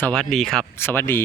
สวัสดีครับ สวัสดี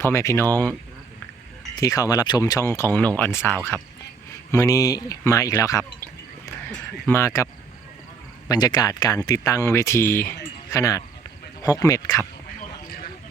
พ่อแม่พี่น้อง ที่เข้ามารับชมช่องของหน่งออนซาวครับมื้อนี้มาอีกแล้วครับ มากับบรรยากาศการติดตั้งเวทีขนาด 6 เมตรครับ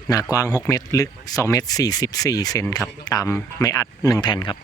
หนากว้าง 6 เมตร ลึก 2 เมตร 44 เซนครับ ตามไม้อัด 1 แผ่นครับ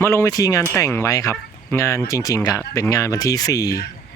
มาลงเวทีงานแต่งไว้ครับ งานจริงๆก็เป็นงานวันที่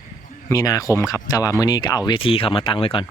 4 มีนาคมครับ แต่ว่ามื้อนี้ก็เอาเวทีเขามาตั้งไว้ก่อน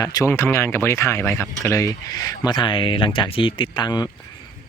ก็ช่วงทำงานกับบริถ่ายไว้ครับ ก็เลยมาถ่ายหลังจากที่ติดตั้ง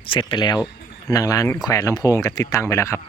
เสร็จไปแล้วนางร้านแขวนลำโพงก็ติดตั้งไปแล้วครับ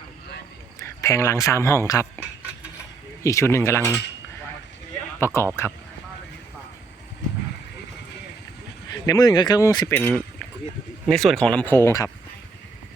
แผงหลังสามห้องครับ อีกชุดหนึ่งกำลังประกอบครับเดี๋ยวมือก็คงสิเป็นในส่วนของลำโพงครับ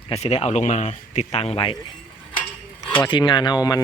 ก็สิได้เอาลงมาติดตั้งไว้เพราะว่าทีมงานเรามัน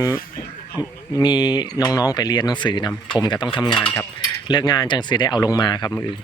มีน้องๆไปเรียนหนังสือนำผมก็ต้องทำงานครับ เลิกงานจังสิได้เอาลงมาครับมืออื่น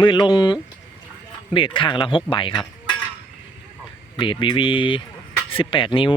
มือลงเบสข้างละหกใบครับ เบสบีวีสิบแปดนิ้ว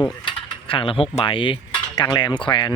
ข้างละหกใบกลางแรมแขวน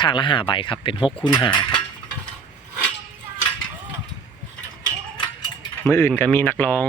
ข้างละห้าใบครับ เป็นหกคูณห้าครับมืออื่นก็มีนักร้อง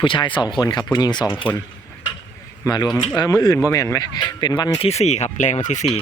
ผู้ชายสองคนครับ ผู้หญิงสองคน มารวมเออมืออื่นบ่แมนไหมเป็นวันที่สี่ครับ แรงวันที่สี่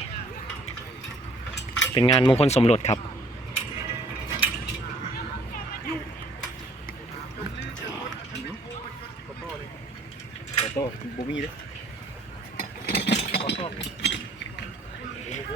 เป็นงานมงคลสมรสครับ ขอโต้บูมี่ด้วย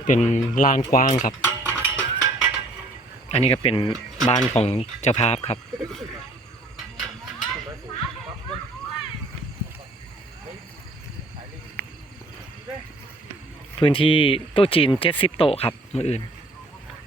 เป็นลานกว้างครับ อันนี้ก็เป็นบ้านของเจ้าภาพครับ พื้นที่โต๊ะจีนเจ็ดสิบโต๊ะครับมืออื่น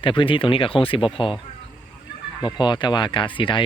แต่พื้นที่ตรงนี้ก็คงสิบพอบพอแต่ว่ากาสีได้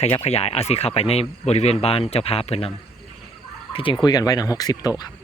ขยับขยายอาจสิเข้าไปในบริเวณบ้านเจ้าภาพเพื่อนนำที่จริงคุยกันไว้นะหกสิบโต๊ะครับ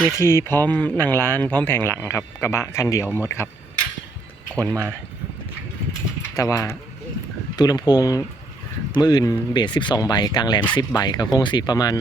เวทีพร้อมนั่งร้านพร้อมแผงหลังครับ กระบะคันเดียวหมดครับขนมา แต่ว่าตู้ลำโพงมืออื่นเบสสิบสองใบกลางแหลมสิบใบก็คงสีประมาณ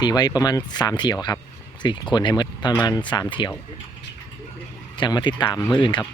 ตีไว้ประมาณสามเที่ยวครับ สี่คนให้มดประมาณสามเที่ยวจังมาติดตามมืออื่นครับ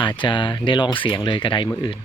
อาจจะได้ลองเสียงเลยก็ไดมืออื่น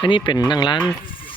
อันนี้เป็นนั่งร้าน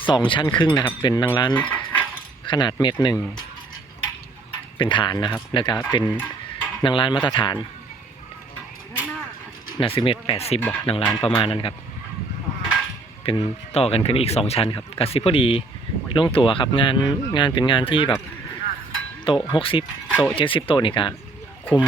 สองชั้นครึ่งนะครับ เป็นนั่งร้านขนาดเมตรหนึ่งเป็นฐานนะครับ แล้วก็เป็น นั่งร้านมาตรฐานหนาซิเมตรแปดสิบบอกนั่งร้านประมาณนั้นครับ เป็นต่อกันขึ้นอีกสองชั้นครับกสิพอดีลงตัวครับงานงานเป็นงานที่แบบโต๊ะหกสิบโต๊ะเจ็ดสิบโต๊ะนี่ก็คุม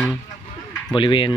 บริเวณ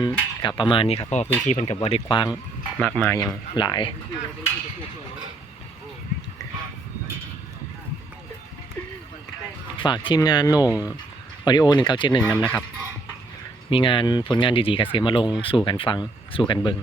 กับประมาณนี้ครับเพราะพื้นที่มันกับว่าได้กว้างมากมายอย่างหลาย ฝากทีมงานโหน่งออดิโอ1971นำนะครับ มีงานผลงานดีๆกับเสียมาลงสู่กันฟังสู่กันเบิง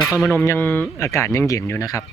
นครพนมยังอากาศยังเย็นอยู่นะครับ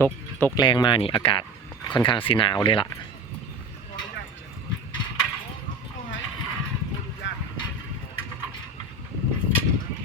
ตกตกแรงมานี่ อากาศค่อนข้างสีหนาวเลยล่ะ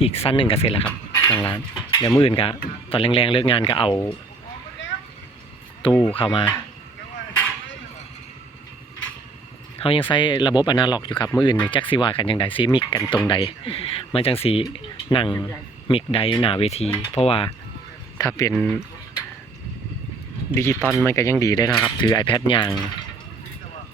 อีกสั้นหนึ่งก็เสร็จแล้วครับทางร้าน เดี๋ยวมืออื่นก็ตอนแรงๆเลิกงานก็เอา ตู้เข้ามาเขายังใช้ระบบอนาล็อกอยู่ครับมืออื่นนี่จักสีว่ากันยังไดซีมิกกันตรงใด มันจังสีหนังมิกใดหนาเวที เพราะว่าถ้าเป็นดิจิตอลมันก็ยังดีได้นะครับ ถือ iPad อย่าง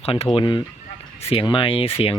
คอนโทรลเสียงไม้เสียง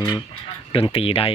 ดนตรีได้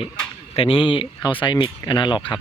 แต่นี่เฮาไซมิกอนาล็อกครับ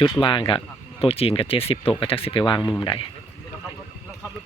จุดวางกับ ตัวจีนกับเจ็ดสิบต๊ะก็จักสิไปวางมุมใด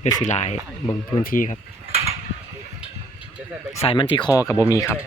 เป็นสีลายเบงพื้นที่ครับ สายมันจีคอกับโบมีครับ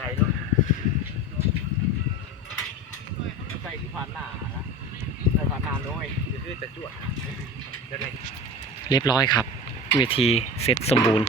เรียบร้อยครับ เวทีเสร็จสมบูรณ์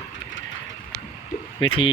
เวที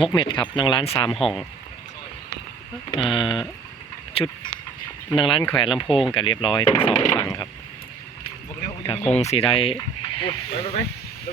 หกเมตรครับนั่งร้านสามห้องอชุด นางร้านแขวนลำโพงก็เรียบร้อยทั้งสองฝั่งครับก็คงสีได้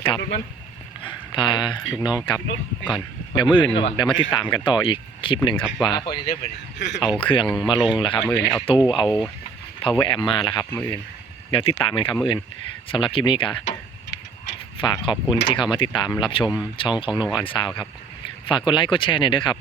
กลับพาลูกน้องกลับก่อน เดี๋ยวมื่นเดี๋ยวมาติดตามกันต่ออีกคลิปหนึ่งครับว่า เอาเครื่องมาลงแล้วครับ มื่นเอาตู้เอา power amp มาแล้วครับ มื่นเดี๋ยวติดตามกันครับมื่นสำหรับคลิปนี้ก็ฝากขอบคุณที่เข้ามาติดตามรับชมช่องของโนออนซาวครับ ฝากกดไลค์กดแชร์หน่อยด้วยครับ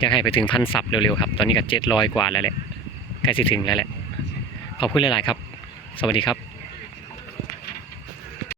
อยากให้ไปถึงพันซับเร็วๆครับ ตอนนี้ก็เจ็ดร้อยกว่าแล้วแหละ ใกล้จะถึงแล้วแหละ ขอบคุณหลาย ๆ ครับ สวัสดีครับ